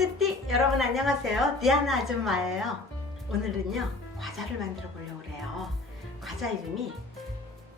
뚜띠 여러분 안녕하세요. 디아나 아줌마예요. 오늘은요 과자를 만들어 보려고 그래요. 과자 이름이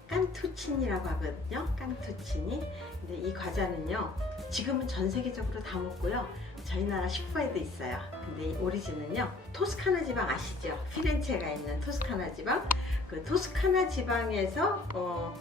깡투친이라고 하거든요. 깡투친이 근데 이 과자는요 지금은 전 세계적으로 다 먹고요. 저희 나라 슈퍼에도 있어요. 근데 이 오리진은요 토스카나 지방 아시죠? 피렌체가 있는 토스카나 지방? 그 토스카나 지방에서 어,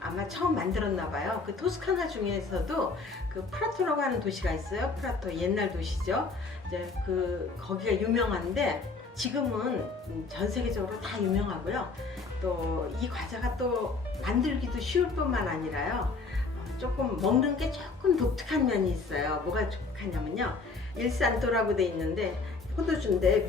아마 처음 만들었나 봐요. 그 토스카나 중에서도 그 프라토라고 하는 도시가 있어요. 프라토 옛날 도시죠. 이제 그 거기가 유명한데 지금은 전 세계적으로 다 유명하고요. 또 이 과자가 또 만들기도 쉬울 뿐만 아니라요. 어, 조금 먹는 게 조금 독특한 면이 있어요. 뭐가 독특하냐면요. 일산토라고 돼 있는데 포도주인데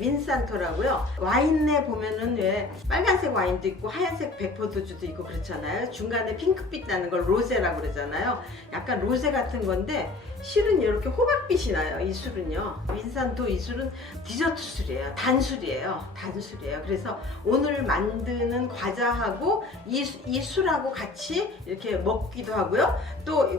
윈산토라고요. 와인에 보면은 왜 빨간색 와인도 있고 하얀색 백포도주도 있고 그렇잖아요. 중간에 핑크빛 나는 걸 로제라고 그러잖아요. 약간 로제 같은 건데 실은 이렇게 호박빛이 나요. 이 술은요. 윈산토 이 술은 디저트 술이에요. 단술이에요. 단술이에요. 그래서 오늘 만드는 과자하고 이, 수- 이 술하고 같이 이렇게 먹기도 하고요. 또이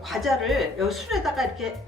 과자를 이 술에다가 이렇게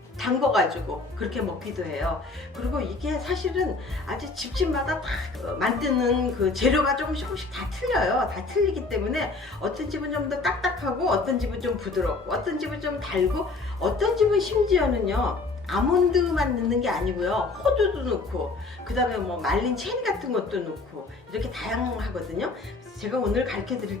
담궈가지고 그렇게 먹기도 해요. 그리고 이게 사실은 아주 집집마다 다 어, 만드는 그 재료가 조금씩 조금씩 다 틀려요. 다 틀리기 때문에 어떤 집은 좀 더 딱딱하고 어떤 집은 좀 부드럽고 어떤 집은 좀 달고 어떤 집은 심지어는요. 아몬드만 넣는 게 아니고요. 호두도 넣고 그다음에 뭐 말린 체리 같은 것도 넣고 이렇게 다양하거든요. 제가 오늘 가르쳐 드릴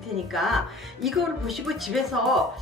테니까 이거를 보시고 집에서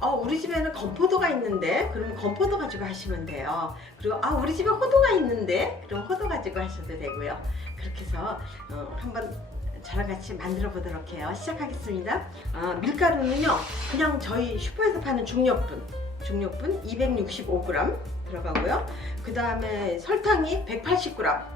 어, 우리 집에는 건포도가 있는데 그러면 건포도 가지고 하시면 돼요. 그리고 아 우리 집에 호두가 있는데 그럼 호두 가지고 하셔도 되고요. 그렇게 해서 어, 한번 저랑 같이 만들어 보도록 해요. 시작하겠습니다. 아, 밀가루는요 그냥 저희 슈퍼에서 파는 중력분 중력분 265g 들어가고요. 그 다음에 설탕이 180g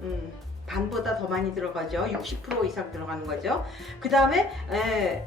음, 반보다 더 많이 들어가죠. 60% 이상 들어가는 거죠. 그 다음에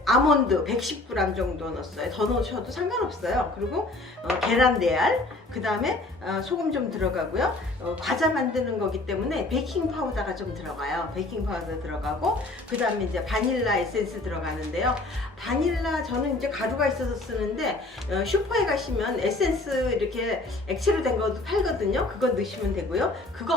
아몬드 110g 정도 넣었어요. 더 넣으셔도 상관없어요. 그리고 어, 계란 네알, 그 다음에 어, 소금 좀 들어가고요. 어, 과자 만드는 거기 때문에 베이킹 파우더가 좀 들어가요. 베이킹 파우더 들어가고 그 다음에 이제 바닐라 에센스 들어가는데요. 바닐라 저는 이제 가루가 있어서 쓰는데 어, 슈퍼에 가시면 에센스 이렇게 액체로 된 것도 팔거든요. 그거 넣으시면 되고요. 그거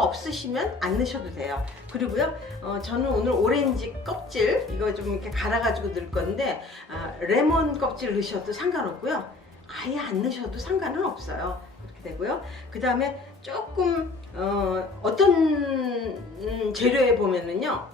없으시면 안 넣으셔도 돼요. 그리고요, 어, 저는 오늘 오렌지 껍질 이거 좀 이렇게 갈아가지고 넣을 건데 아, 레몬 껍질 넣으셔도 상관없고요. 아예 안 넣으셔도 상관은 없어요. 되고요. 그 다음에 조금 어, 어떤 음, 재료에 보면은요.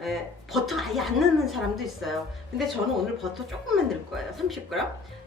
에, 버터 아예 안 넣는 사람도 있어요. 근데 저는 오늘 버터 조금만 넣을 거예요. 30g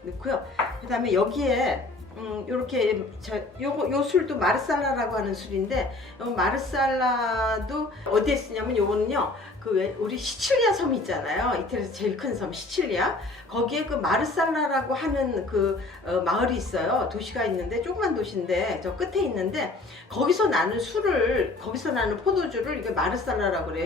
넣고요. 그 다음에 여기에 음, 요렇게 저 요거 요 술도 마르살라라고 하는 술인데 요 마르살라도 어디에 쓰냐면 요거는요 그왜 우리 시칠리아 섬 있잖아요. 이태리에서 제일 큰 섬 시칠리아. 거기에 그 마르살라라고 하는 그 어, 마을이 있어요. 도시가 있는데 조그만 도시인데 저 끝에 있는데 거기서 나는 술을 거기서 나는 포도주를 이게 마르살라라고 그래요.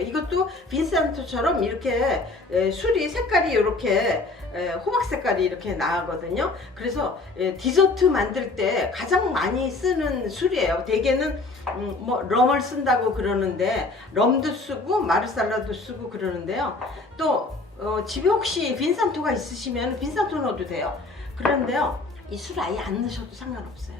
이것도 빈산토처럼 이렇게 에, 술이 색깔이 이렇게 에, 호박 색깔이 이렇게 나거든요. 그래서 에, 디저트 만들 때 가장 많이 쓰는 술이에요. 대개는 음, 뭐 럼을 쓴다고 그러는데 럼도 쓰고 마르살라도 쓰고 그러는데요. 또 어, 집에 혹시 빈산토가 있으시면 빈산토 넣어도 돼요. 그런데요, 이 술 아예 안 넣으셔도 상관없어요.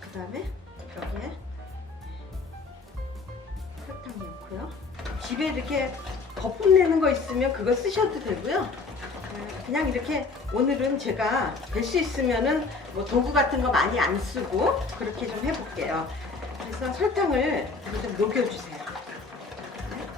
그 다음에 여기에 설탕 넣고요. 집에 이렇게 거품 내는 거 있으면 그거 쓰셔도 되고요. 음, 그냥 이렇게 오늘은 제가 될 수 있으면은 뭐 도구 같은 거 많이 안 쓰고 그렇게 좀 해볼게요. 그래서 설탕을 좀 녹여주세요. 네.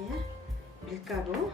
여기에 밀가루.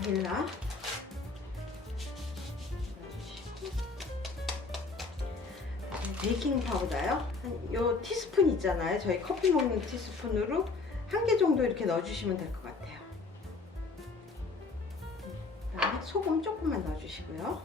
바닐라 베이킹 파우더요. 한요 티스푼 있잖아요. 저희 커피 먹는 티스푼으로 한 개 정도 이렇게 넣어주시면 될 것 같아요. 그다음에 소금 조금만 넣어주시고요.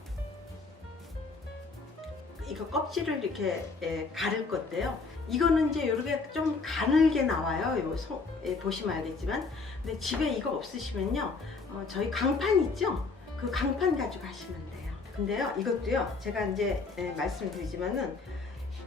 이거 껍질을 이렇게 예, 가를 건데요. 이거는 이제 이렇게 좀 가늘게 나와요. 요 소, 예, 보시면 알겠지만, 근데 집에 이거 없으시면요, 어, 저희 강판 있죠? 그 강판 가지고 하시면 돼요. 근데요, 이것도요, 제가 이제 예, 말씀드리지만은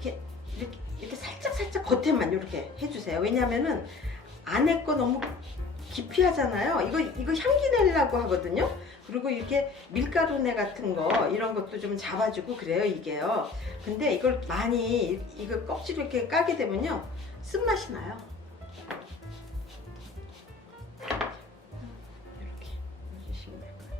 이렇게 이렇게, 이렇게 살짝 살짝 겉에만 이렇게 해주세요. 왜냐면은 안에 거 너무 깊이 하잖아요. 이거 이거 향기 내려고 하거든요. 그리고 이렇게 밀가루내 같은 거 이런 것도 좀 잡아주고 그래요 이게요. 근데 이걸 많이 이거 껍질 이렇게 까게 되면요 쓴맛이 나요.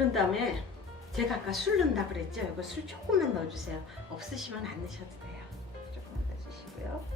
그런 다음에 제가 아까 술 넣는다 그랬죠? 이거 술 조금만 넣어주세요. 없으시면 안 넣으셔도 돼요. 조금만 넣어주시고요.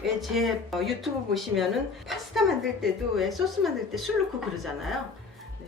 왜 제 유튜브 보시면은 파스타 만들 때도 왜 소스 만들 때 술 넣고 그러잖아요.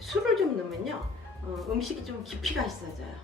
술을 좀 넣으면요 어, 음식이 좀 깊이가 있어져요.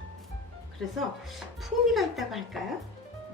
그래서 풍미가 있다고 할까요?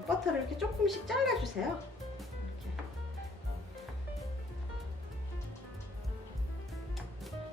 버터를 이렇게 조금씩 잘라주세요.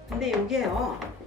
근데 이게요 이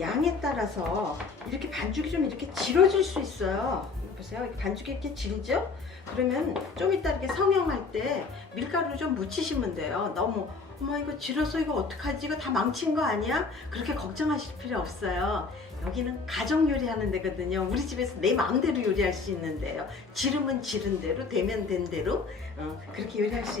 양에 따라서 이렇게 반죽이 좀 이렇게 질어질 수 있어요. 보세요. 반죽이 이렇게 질죠? 그러면 좀 이따 이렇게 성형할 때 밀가루를 좀 묻히시면 돼요. 너무 어머 이거 질어서 이거 어떡하지? 이거 다 망친 거 아니야? 그렇게 걱정하실 필요 없어요. 여기는 가정 요리하는 데거든요. 우리 집에서 내 마음대로 요리할 수 있는데요. 지르면 지른 대로, 되면 된 대로 어, 그렇게 요리할 수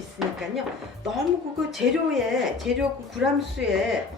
있으니까요. 너무 그거 재료에 재료 그 그람수에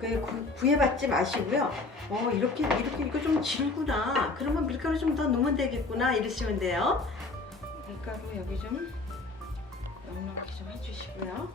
그 구- 구애받지 마시고요. 어 이렇게 이렇게 이거 좀 질구나. 그러면 밀가루 좀 더 넣으면 되겠구나 이러시면 돼요. 밀가루 여기 좀 넉넉히 좀 해주시고요.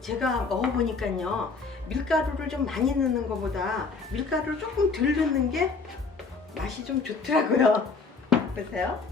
제가 먹어보니까요 밀가루를 좀 많이 넣는 것보다 밀가루를 조금 덜 넣는 게 맛이 좀 좋더라고요. 보세요.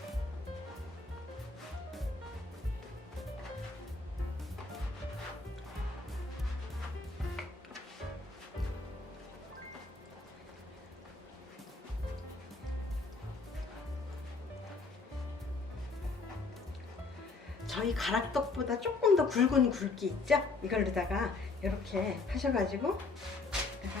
저희 가락떡보다 조금 더 굵은 굵기 있죠? 이걸로다가 이렇게 하셔가지고 여기다가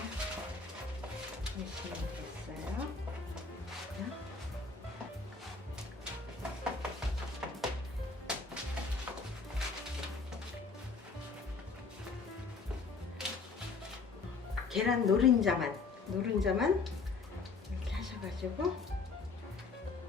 넣으시면 되겠어요. 계란 노른자만 노른자만 이렇게 하셔가지고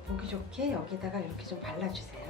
보기 좋게 여기다가 이렇게 좀 발라주세요.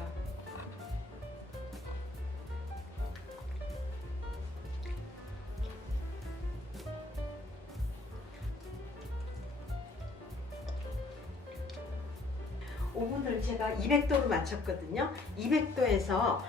오븐을 제가 200도로 맞췄거든요. 200도에서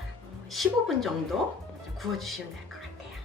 15분 정도 구워주시면 될 것 같아요.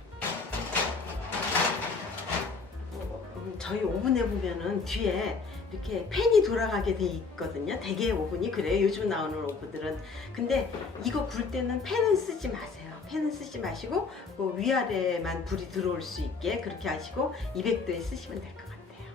음, 저희 오븐에 보면은 뒤에 이렇게 팬이 돌아가게 돼 있거든요. 대개 오븐이 그래요. 요즘 나오는 오븐들은. 근데 이거 굴 때는 팬은 쓰지 마세요. 팬은 쓰지 마시고 그 위아래만 불이 들어올 수 있게 그렇게 하시고 200도에 쓰시면 될 것 같아요.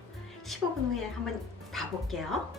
15분 후에 한번 봐볼게요.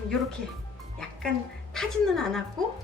지금 이렇게 약간 타지는 않았고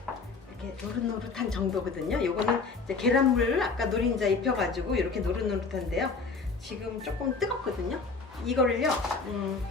이렇게 노릇노릇한 정도거든요. 요거는 이제 계란물 아까 노린자 입혀가지고 이렇게 노릇노릇한데요. 지금 조금 뜨겁거든요. 이거를요, 음,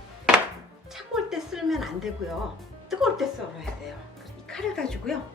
차가울 때 쓸면 안 되고요. 뜨거울 때 썰어야 돼요. 이 칼을 가지고요.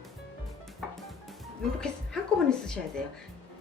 이렇게 한꺼번에 쓰셔야 돼요.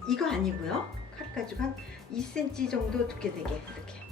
이거 아니고요. 칼을 가지고 한 2cm 정도 두께 되게 이렇게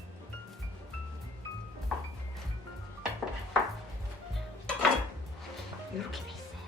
이렇게 돼 있어요.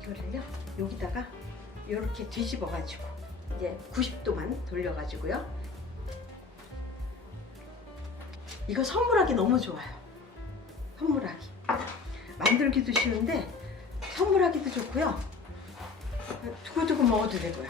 이거를요 여기다가 이렇게 뒤집어 가지고 이제 90도만 돌려가지고요. 이거 선물하기 너무 좋아요. 선물하기 만들기도 쉬운데 선물하기도 좋고요. 두고두고 먹어도 되고요.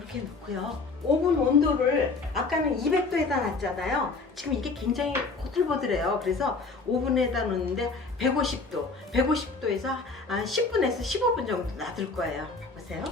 이렇게 놓고요. 오븐 온도를 아까는 200도에다 놨잖아요. 지금 이게 굉장히 보들보들해요. 그래서 오븐에다 놓는데 150도, 150도에서 한 10분에서 15분 정도 놔둘 거예요. 보세요.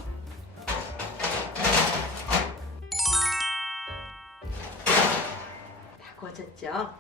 다 구워졌죠?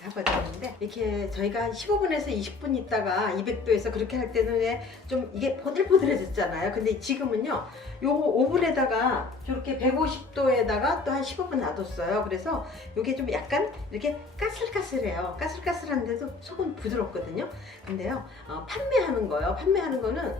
다 구워졌는데 이렇게 저희가 한 15분에서 20분 있다가 200도에서 그렇게 할 때는 왜 좀 이게 보들보들해졌잖아요. 근데 지금은요, 요 오븐에다가 저렇게 150도에다가 또 한 15분 놔뒀어요. 그래서 이게 좀 약간 이렇게 까슬까슬해요. 까슬까슬한데도 속은 부드럽거든요. 근데요, 어, 판매하는 거요. 판매하는 거는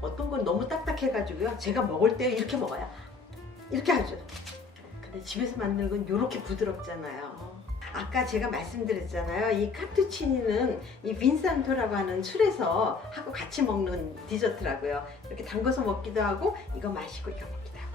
어떤 건 너무 딱딱해가지고요. 제가 먹을 때 이렇게 먹어요. 이렇게 하죠. 근데 집에서 만드는 건 이렇게 부드럽잖아요. 아까 제가 말씀드렸잖아요. 이 카투치니는 이 빈산토라고 하는 술에서 하고 같이 먹는 디저트라고요. 이렇게 담궈서 먹기도 하고 이거 마시고 이거 먹기도 하고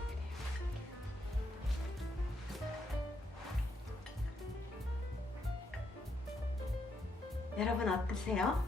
그래요. 여러분 어떠세요?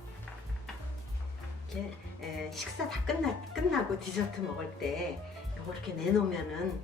이렇게 에, 식사 다 끝나 끝나고 디저트 먹을 때 이렇게 내놓으면은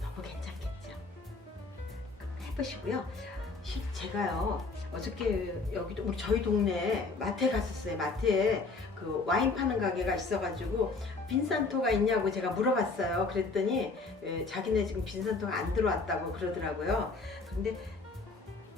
너무 괜찮겠죠. 해보시고요. 실 제가요 어저께 여기 우리 저희 동네 마트에 갔었어요. 마트에 그 와인 파는 가게가 있어가지고 빈산토가 있냐고 제가 물어봤어요. 그랬더니 에, 자기네 지금 빈산토가 안 들어왔다고 그러더라고요. 근데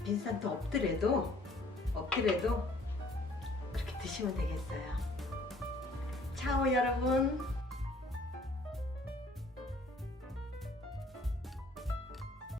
빈산토 없더라도 없더라도 그렇게 드시면 되겠어요. 차오 여러분.